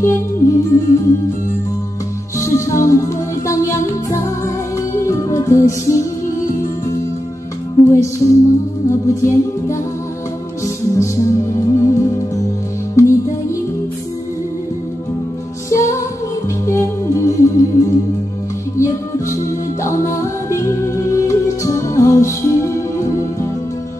片雨，时常会荡漾在我的心。为什么不见到心上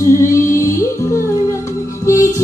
是一个人，依旧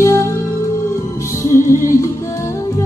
是一个人。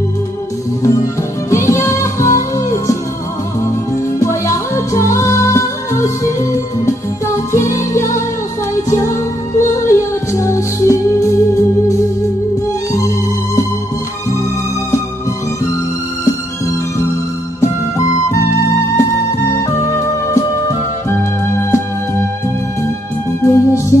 又想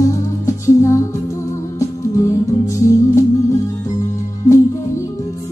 起那段恋情，你的影子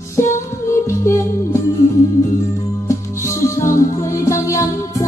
像一片云，时常会荡漾在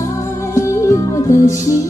我的心。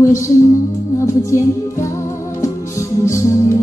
为什么不见到心上人？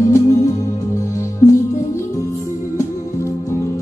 你的影子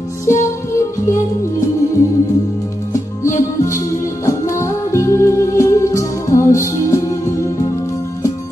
像一片云。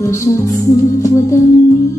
多少次我等你，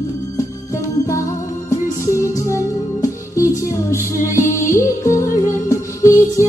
等到日西沉，依旧是一个人，依旧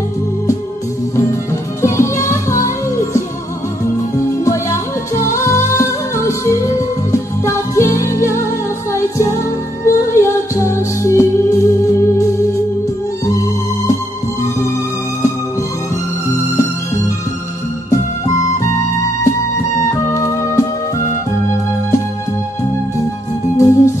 又想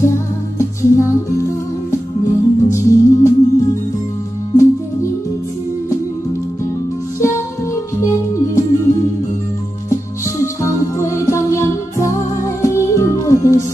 起那段恋情，你的影子像一片云，时常会荡漾在我的心。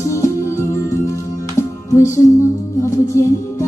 为什么不见到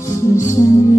心上人？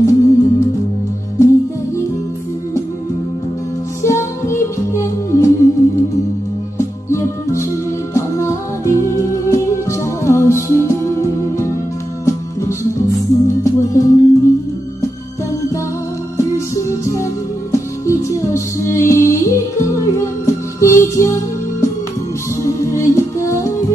依旧是一个人，依旧。